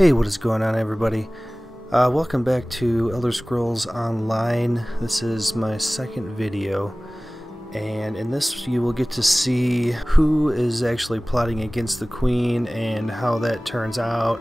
Hey, what is going on everybody? Uh, welcome back to Elder Scrolls Online. This is my second video and in this you will get to see who is actually plotting against the Queen and how that turns out,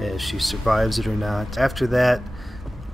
if she survives it or not. After that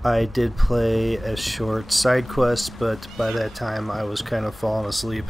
I did play a short side quest but by that time I was kind of falling asleep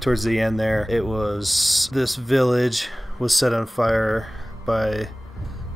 towards the end there. It was this village was set on fire by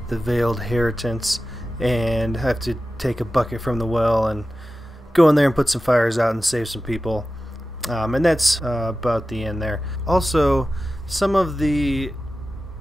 the veiled heritance and have to take a bucket from the well and go in there and put some fires out and save some people. Um, and that's uh, about the end there. Also, some of the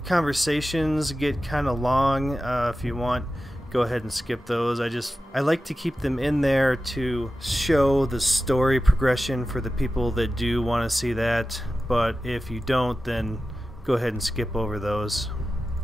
conversations get kind of long. Uh, if you want, go ahead and skip those. I just I like to keep them in there to show the story progression for the people that do want to see that. But if you don't, then go ahead and skip over those.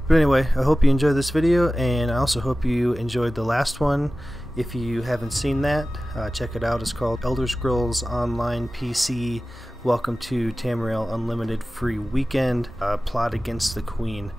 But anyway, I hope you enjoyed this video, and I also hope you enjoyed the last one. If you haven't seen that, uh, check it out. It's called Elder Scrolls Online PC. Welcome to Tamriel Unlimited Free Weekend. Uh, plot against the Queen.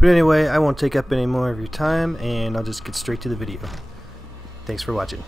But anyway, I won't take up any more of your time, and I'll just get straight to the video. Thanks for watching.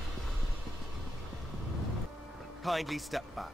Kindly step back.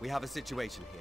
We have a situation here.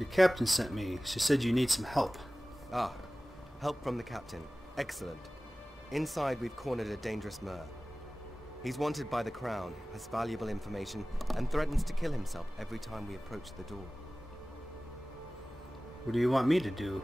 Your captain sent me. She said you need some help. Ah, help from the captain. Excellent. Inside we've cornered a dangerous Mer. He's wanted by the Crown, has valuable information, and threatens to kill himself every time we approach the door. What do you want me to do?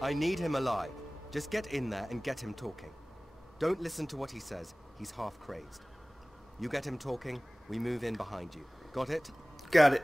I need him alive. Just get in there and get him talking. Don't listen to what he says. He's half crazed. You get him talking, we move in behind you. Got it? Got it.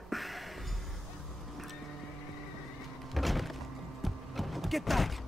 Get back!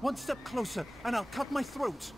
One step closer, and I'll cut my throat.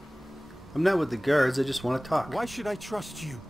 I'm not with the guards, I just want to talk. Why should I trust you?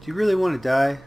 Do you really want to die?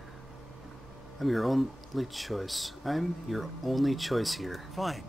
I'm your only choice. I'm your only choice here. Fine.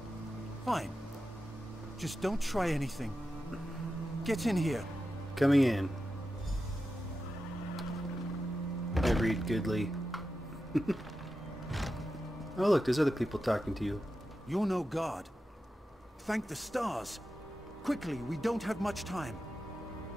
Fine. Just don't try anything. Get in here. Coming in. I read goodly. oh look, there's other people talking to you. You're no god. Thank the stars. Quickly, we don't have much time.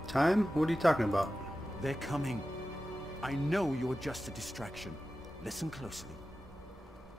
Time? What are you talking about? They're coming. I know you're just a distraction. Listen closely.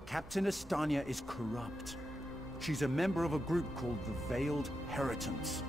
Captain Astanya is corrupt. She's a member of a group called the Veiled Heritance.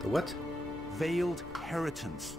The what? Veiled Heritance.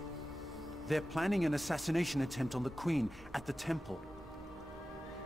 They're planning an assassination attempt on the Queen at the Temple.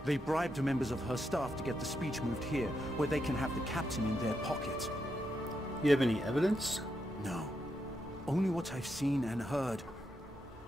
They bribed members of her staff to get the speech moved here, where they can have the captain in their pocket. You have any evidence? No. Only what I've seen and heard.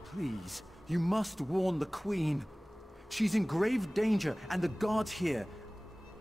Please, you must warn the Queen. She's in grave danger, and the guards here...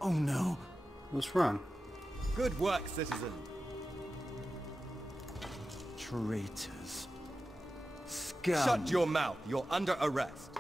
Oh no. What's wrong? Good work, citizen. Traitors. Scum. Shut your mouth. You're under arrest.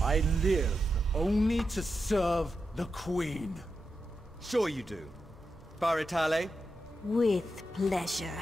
I live only to serve the Queen. Sure you do. Baritale? With pleasure.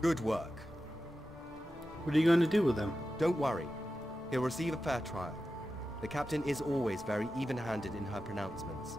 Good work. What are you going to do with them? Don't worry. He'll receive a fair trial. The captain is always very even-handed in her pronouncements.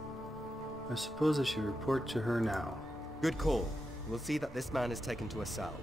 I suppose I should report to her now. Good call. We'll see that this man is taken to a cell.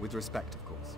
With respect, of course.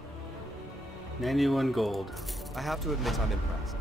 91 gold. I have to admit I'm impressed.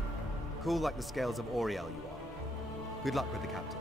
Cool like the scales of Auriel you are. Good luck with the captain.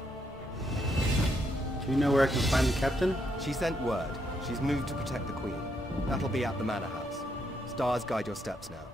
Do you know where I can find the captain? She sent word. She's moved to protect the queen. That'll be at the manor house. Stars guide your steps now.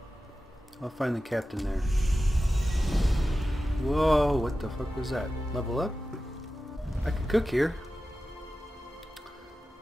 I'll find the captain there. Whoa, what the fuck was that? Level up? I can cook here.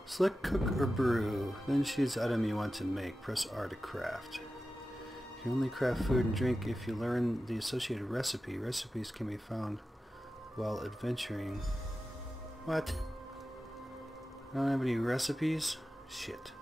Select cook or brew. Then choose item you want to make. Press R to craft. You can only craft food and drink if you learn the associated recipe. Recipes can be found while adventuring. What? I don't have any recipes? Shit.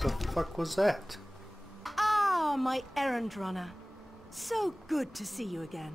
The fuck was that? Ah, my errand runner. So good to see you again.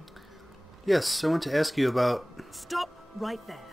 Yes, I want to ask you about... Stop right there.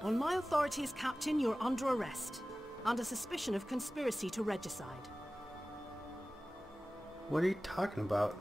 On my authority as captain, you're under arrest. Under suspicion of conspiracy to regicide. What are you talking about?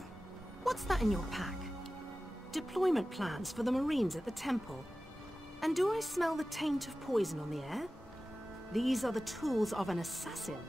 What's that in your pack? Deployment plans for the Marines at the Temple. And do I smell the taint of poison on the air? These are the tools of an assassin.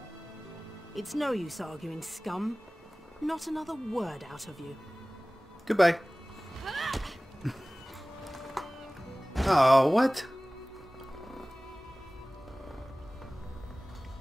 It's no use arguing, scum. Not another word out of you. Goodbye. oh, what?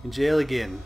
In jail again.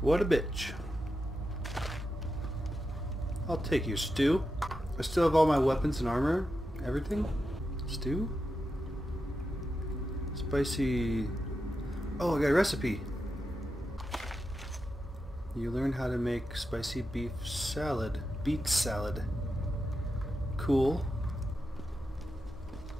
What a bitch. I'll take you, Stu. I still have all my weapons and armor. Everything. Stu? Spicy... Oh, I got a recipe. You learn how to make spicy beef salad. Beet salad. Cool.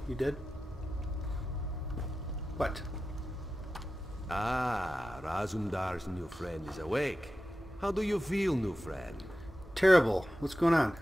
You did? What? Ah, Razumdar's new friend is awake. How do you feel, new friend? Terrible. What's going on?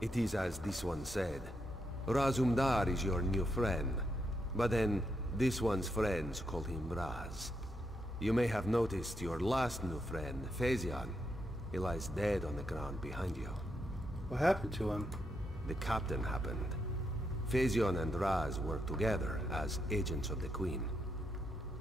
It is as this one said. Razumdar is your new friend. But then, this one's friends call him Raz. You may have noticed your last new friend, Phaezion. He lies dead on the ground behind you. What happened to him? The captain happened. Phaezion and Raz worked together as agents of the Queen.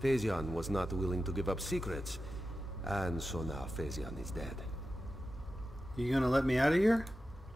Phaezion was not willing to give up secrets, and so now Phaezion is dead. You gonna let me out of here?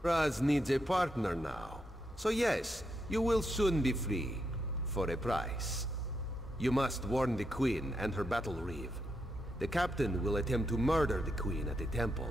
Raz needs a partner now. So yes, you will soon be free. For a price. You must warn the Queen and her battle reeve. The captain will attempt to murder the Queen at the temple.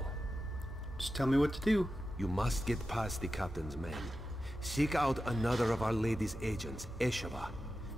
Just tell me what to do. You must get past the captain's men. Seek out another of Our Lady's agents, Eshaba.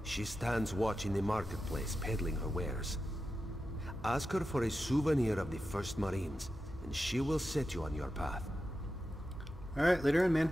She stands watch in the marketplace, peddling her wares. Ask her for a souvenir of the First Marines, and she will set you on your path. Alright, later on, man.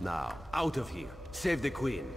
Now, out of here. Save the Queen.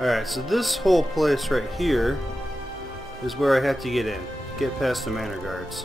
Alright, so this whole place right here is where I have to get in. Get past the manor guards.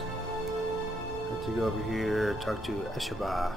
I have to go over here, talk to Eshaba.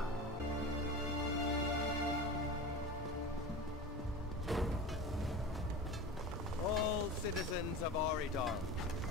All citizens of Auridon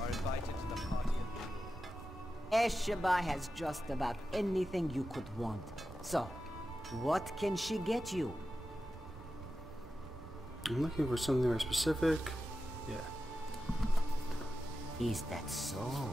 are invited to the party of Eshaba has just about anything you could want. So, what can she get you? I'm looking for something more specific. Yeah. Is that so?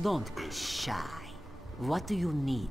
Don't be shy. What do you need?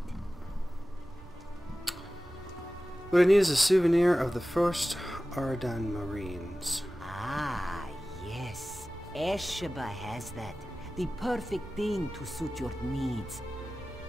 What I need is a souvenir of the first Auridon Marines. Ah, yes. Eshaba has that. The perfect thing to suit your needs.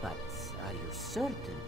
But are you certain?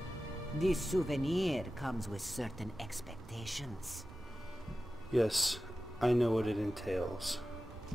This souvenir comes with certain expectations. Yes, I know what it entails.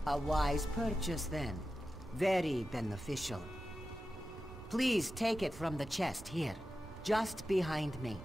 A wise purchase then. Very beneficial. Please take it from the chest here, just behind me.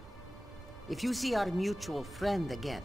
If you see our mutual friend again,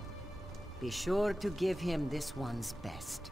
be sure to give him this one's best.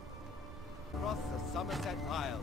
across the Summerset Isle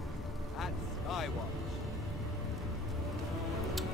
at Skywatch.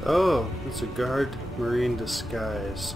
Oh, it's a guard marine disguise.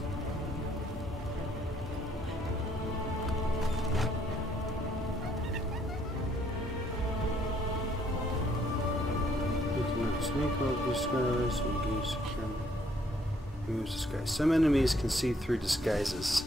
Sneak over disguise, engage secure. Removes disguise. Some enemies can see through disguises.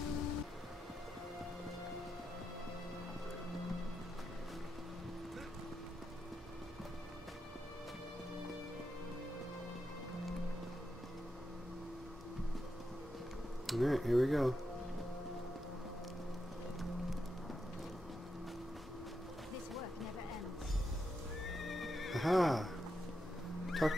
Alright, here we go.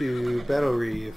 To Battle Reeve.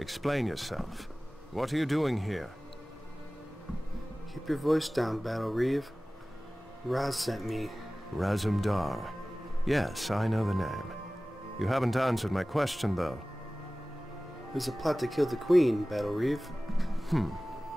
Explain yourself. What are you doing here? Keep your voice down, Battle Reeve. Raz sent me. Razumdar. Yes, I know the name. You haven't answered my question, though. There's a plot to kill the Queen, Battle Reeve. Hmm.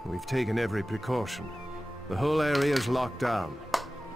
We've taken every precaution. The whole area is locked down.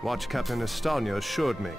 Watch Captain Astanya assured me.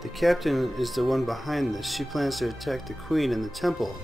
The captain is the one behind this. She plans to attack the queen in the temple.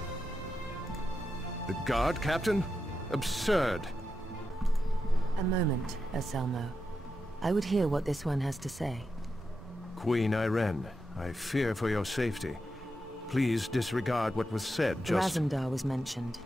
The guard, Captain? Absurd. A moment, Anselmo. I would hear what this one has to say. Queen Ayrenn, I fear for your safety. Please disregard what was said, just... Razumdar was mentioned.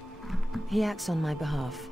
He acts on my behalf.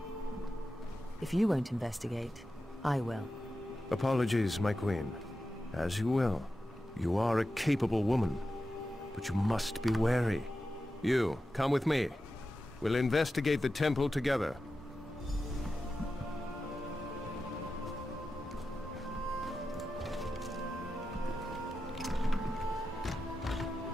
If you won't investigate, I will. Apologies, my queen. As you will. You are a capable woman. But you must be wary. You, come with me. We'll investigate the temple together.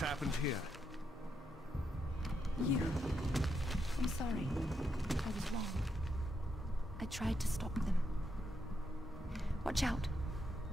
What's happened here? You. I'm sorry. I was wrong. I tried to stop them. Watch out.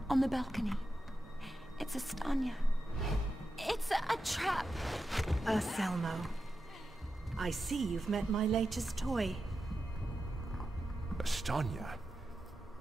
On the balcony. It's Astanya. It's a, a trap. Anselmo. I see you've met my latest toy. Astanya?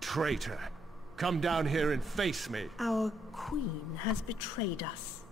Traitor! Come down here and face me! Our queen has betrayed us.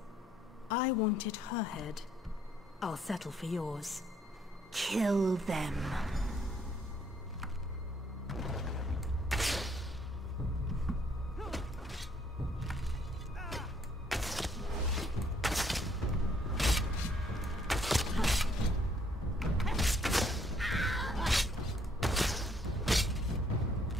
I wanted her head. I'll settle for yours. Kill them.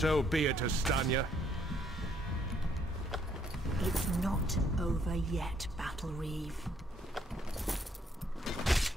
So be it, Astanya. It's not over yet, Battle Reeve.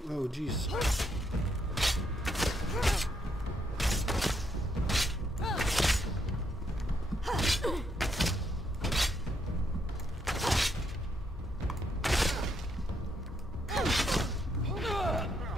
Oh, jeez.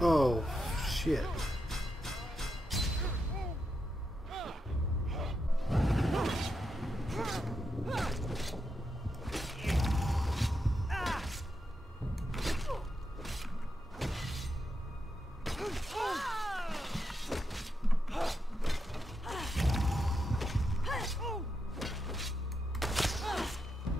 Oh, shit.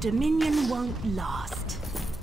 Dominion won't last.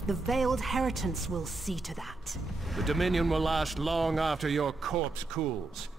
The Veiled Heritance will see to that. The Dominion will last long after your corpse cools.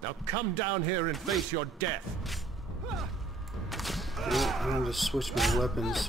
Now come down here and face your death. I'm gonna switch my weapons.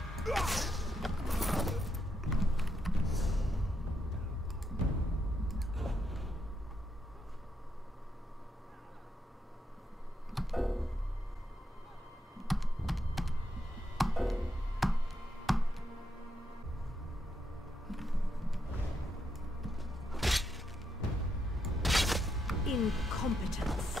Incompetence.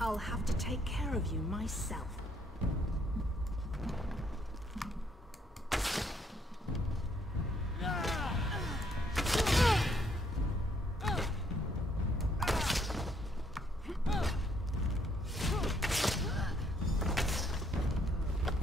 I'll have to take care of you myself.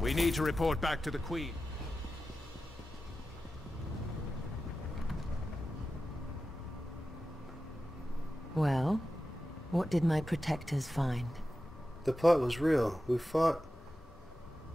We need to report back to the Queen. Well, what did my protectors find? The plot was real. We fought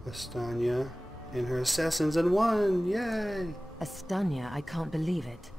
Astanya and her assassins and won! Yay! Astanya, I can't believe it.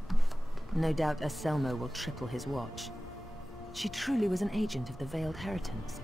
No doubt Anselmo will triple his watch. She truly was an agent of the Veiled Heritance.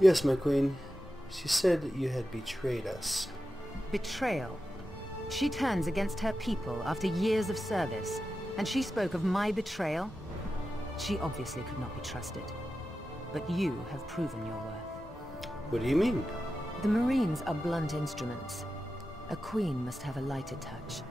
Yes, my queen. She said you had betrayed us. Betrayal? She turns against her people after years of service, and she spoke of my betrayal? She obviously could not be trusted. But you have proven your worth. What do you mean? The Marines are blunt instruments. A queen must have a lighter touch.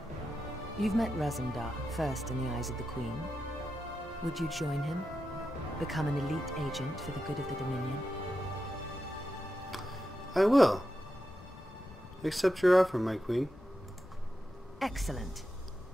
You've met Razumdar, first in the eyes of the Queen. Would you join him? Become an elite agent for the good of the Dominion? I will. Accept your offer, my queen. Excellent.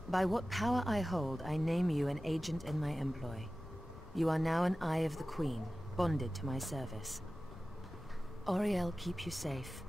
By what power I hold, I name you an agent in my employ. You are now an Eye of the Queen, bonded to my service. Auriel keep you safe,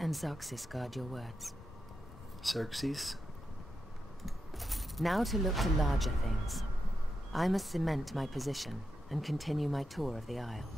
and Xarxes guard your words. Xarxes? Now to look to larger things. I must cement my position and continue my tour of the Isle.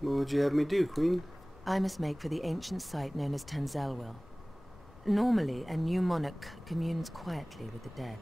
What would you have me do, queen? I must make for the ancient site known as Tanzelwil. Normally, a new monarch communes quietly with the dead.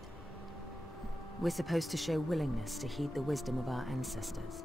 We're supposed to show willingness to heed the wisdom of our ancestors.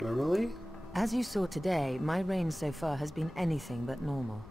Normally? As you saw today, my reign so far has been anything but normal.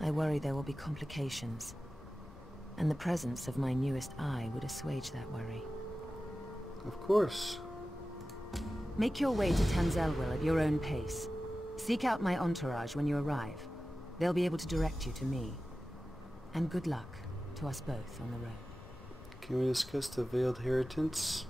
I worry there will be complications. And the presence of my newest eye would assuage that worry. Of course. Make your way to Tanzelwil at your own pace. Seek out my entourage when you arrive. They'll be able to direct you to me. And good luck to us both on the road. Can we discuss the Veiled Heritance?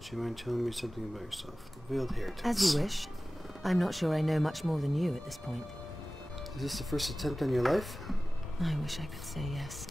Do you mind telling me something about yourself? The Veiled Heritance. As you wish. I'm not sure I know much more than you at this point. Is this the first attempt on your life? I wish I could say yes.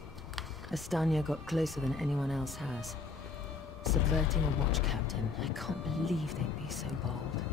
Astanya got closer than anyone else has. Subverting a watch captain. I can't believe they'd be so bold.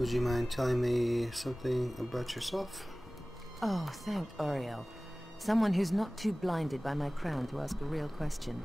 Would you mind telling me something about yourself? Oh, thank Auriel. Someone who's not too blinded by my crown to ask a real question.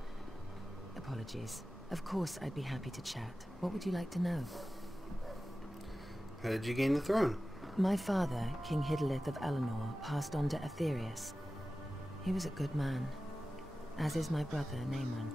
Apologies. Of course I'd be happy to chat. What would you like to know? How did you gain the throne? My father, King Hidellith of Alinor, passed on to Aetherius. He was a good man, as is my brother, Naemon.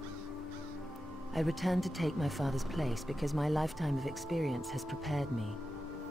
I returned to take my father's place because my lifetime of experience has prepared me,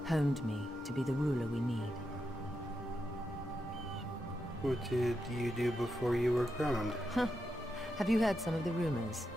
honed me to be the ruler we need. What did you do before you were crowned? Have you heard some of the rumors?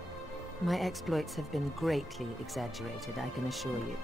My exploits have been greatly exaggerated, I can assure you.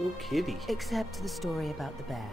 Oh, kitty. Except the story about the bear.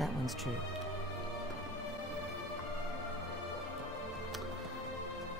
That one's true.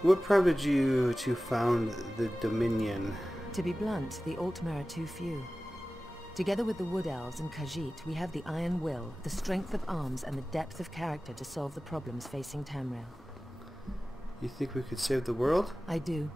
What prompted you to found the Dominion? To be blunt, the Altmer are too few. Together with the Wood Elves and Khajiit, we have the iron will, the strength of arms, and the depth of character to solve the problems facing Tamriel. You think we could save the world? I do.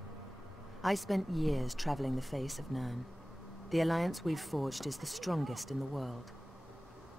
I spent years traveling the face of Nirn. The alliance we've forged is the strongest in the world.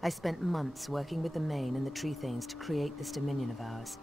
I spent months working with the Mane and the Tree Thanes to create this dominion of ours.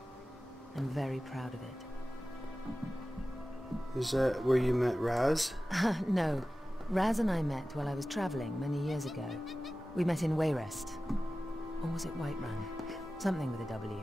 I'm very proud of it. Is that where you met Raz? no. Raz and I met while I was traveling many years ago. We met in Wayrest. Or was it Whiterun? Something with a W.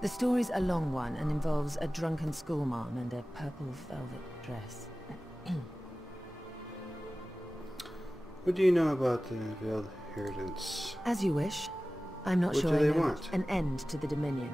The story's a long one and involves a drunken schoolmarm and a purple velvet dress. What do you know about the Veiled Inheritance? As you wish. I'm not What sure do they want? An end to the Dominion.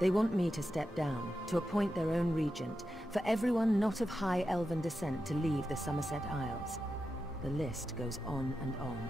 They want me to step down, to appoint their own regent, for everyone not of high elven descent to leave the Summerset Isles. The list goes on and on.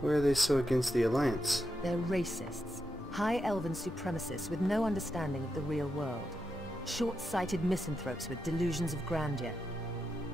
Why are they so against the Alliance? They're racists. High elven supremacists with no understanding of the real world. Short-sighted misanthropes with delusions of grandeur.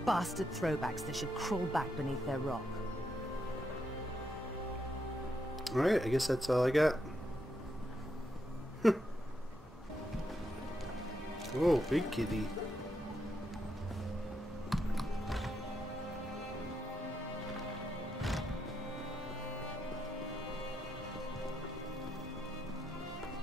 Bastard throwbacks that should crawl back beneath their rock. Alright, I guess that's all I got. Oh, big kitty.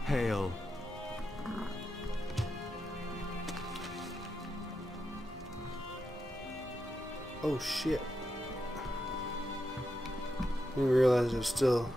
Hail. Oh shit. I didn't realize I was still...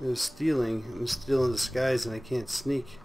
I was stealing. I'm still in disguise and I can't sneak.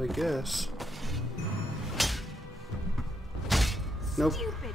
I guess... Nope. Stupid.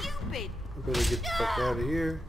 Stupid. I better get the fuck out of here.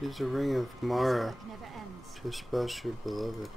Use the ring of Mara Work never ends. to espouse your beloved.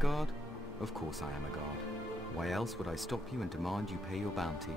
Guard? Of course I am a guard. Why else would I stop you and demand you pay your bounty?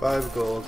Five gold.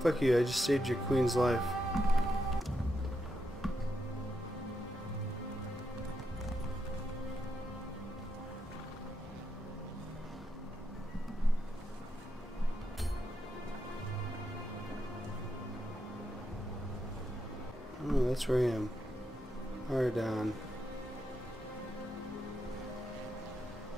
Fuck you, I just saved your queen's life.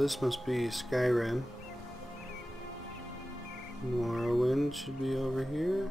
This must be Skyrim. Morrowind should be over here.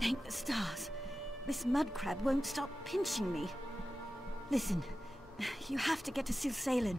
Thank the stars. This mud crab won't stop pinching me. Listen, you have to get to Silsailen.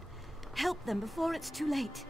Help them before it's too late.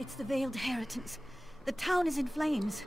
It's the Veiled Heritance. The town is in flames.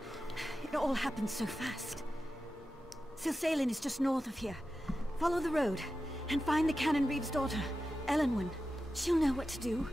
It all happened so fast. Silsailen is just north of here. Follow the road and find the Canonreeve's daughter, Elenwen. She'll know what to do.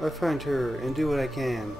I'll find her and do what I can.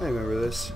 I remember this.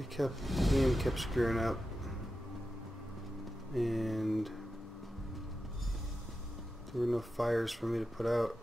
It kept the game kept screwing up. And there were no fires for me to put out.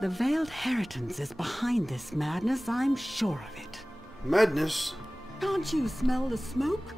The Veiled Heritance is behind this madness, I'm sure of it. Madness! Can't you smell the smoke?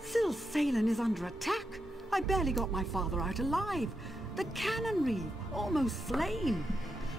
Silsailen is under attack. I barely got my father out alive. The cannonry, almost slain.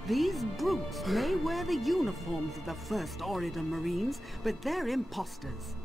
These brutes may wear the uniforms of the First Auridon Marines, but they're imposters.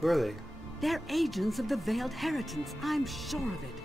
Who are they? They're agents of the Veiled Heritance, I'm sure of it.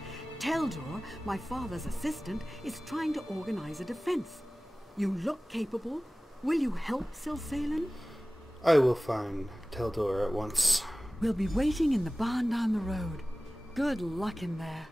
Teldor, my father's assistant, is trying to organize a defense. You look capable. Will you help Silsailen? I will find Teldor at once. We'll be waiting in the barn down the road. Good luck in there.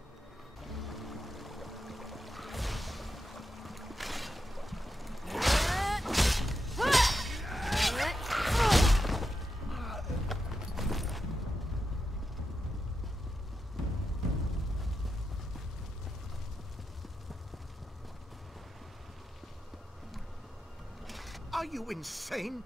Are you insane?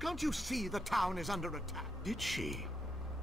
Can't you see the town is under attack? Did she?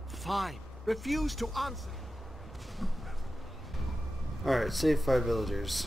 Fine. Refuse to answer. Alright, save five villagers.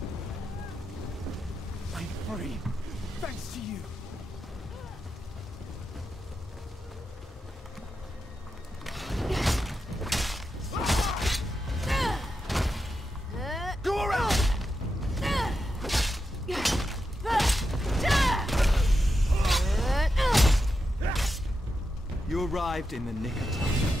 You arrived in the nick of time.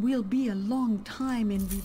We'll be a long time in the...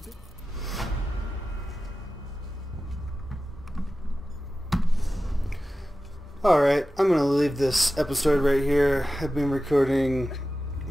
Alright, I'm going to leave this episode right here. I've been recording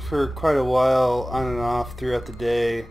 for quite a while on and off throughout the day,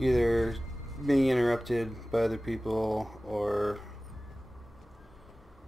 either being interrupted by other people or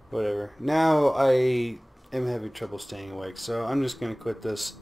whatever. Now I am having trouble staying awake, so I'm just going to quit this.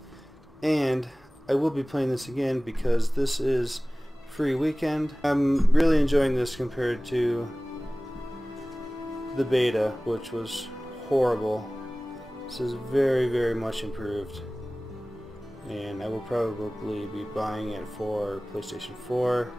And I will be playing this again because this is free weekend. I'm really enjoying this compared to the beta, which was horrible. This is very, very much improved. And I will probably be buying it for PlayStation 4.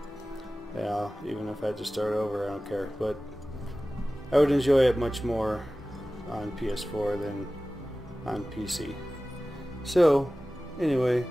Yeah, even if I had to start over, I don't care. But I would enjoy it much more on PS4 than on PC. So, anyway,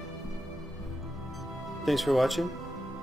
thanks for watching,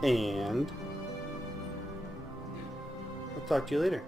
and I'll talk to you later.